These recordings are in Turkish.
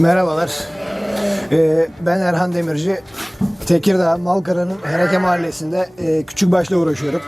Merhabalar. Ee, ben Erhan Demirci. Tekirdağ Malkara'nın Hereke Mahallesi'nde e, küçükbaşla uğraşıyorum.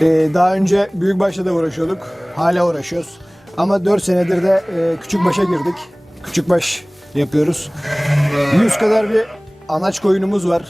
Ee, daha önce büyükbaşla da uğraşıyorduk. Hala uğraşıyoruz. Ama 4 senedir de e, küçükbaşa girdik. Küçükbaş yapıyoruz. 100 kadar bir anaç koyunumuz var.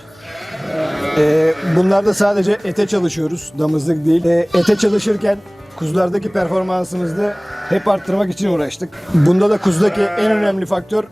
Ee, bunlarda sadece ete çalışıyoruz, damızlık değil. Ee, ete çalışırken kuzulardaki performansımızı hep arttırmak için uğraştık. Bunda da kuzudaki en önemli faktör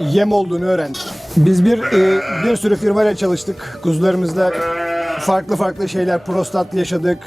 yem olduğunu öğrendik. Biz bir e, bir sürü firmayla çalıştık. Kuzularımızda farklı farklı şeyler, prostat yaşadık.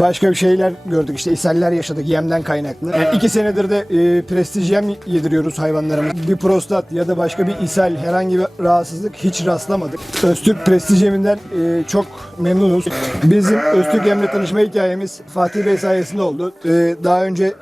Başka bir şeyler gördük işte ishaller yaşadık yemden kaynaklı. Yani iki senedir de e, prestij yem yediriyoruz hayvanlarımıza. Bir prostat ya da başka bir ishal herhangi bir rahatsızlık hiç rastlamadık. Öztürk prestij yeminden e, çok memnunuz. Bizim Öztürk yemle tanışma hikayemiz Fatih Bey sayesinde oldu. E, daha önce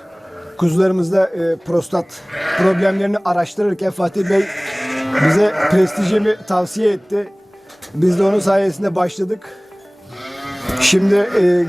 kuzularımızda e, prostat problemlerini araştırırken Fatih Bey bize prestij yemi tavsiye etti. Biz de onun sayesinde başladık. Şimdi e,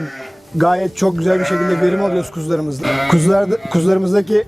gayet çok güzel bir şekilde verim alıyoruz kuzularımızda. Kuzular, kuzularımızdaki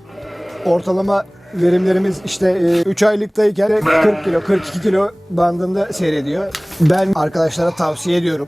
ortalama verimlerimiz işte 3 aylıktayken 40 kilo, 42 kilo bandında seyrediyor. Ben arkadaşlara tavsiye ediyorum.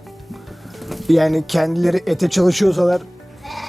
Yani kendileri ete çalışıyorsalar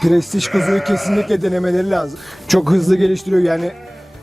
prestij kuzuyu kesinlikle denemeleri lazım. Çok hızlı geliştiriyor yani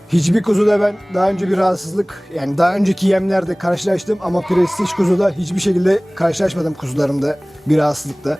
Hiçbir kuzuda ben daha önce bir rahatsızlık yani daha önceki yemlerde karşılaştım ama prestij kuzuda hiçbir şekilde karşılaşmadım kuzularımda bir rahatsızlıkta.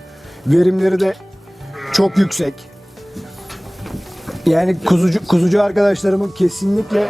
Verimleri de çok yüksek. Yani kuzucu, kuzucu arkadaşlarımın kesinlikle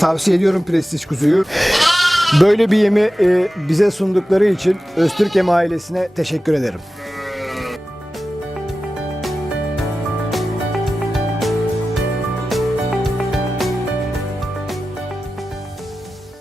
tavsiye ediyorum prestij kuzuyu. Böyle bir yemi e, bize sundukları için Öztürk Yem ailesine teşekkür ederim.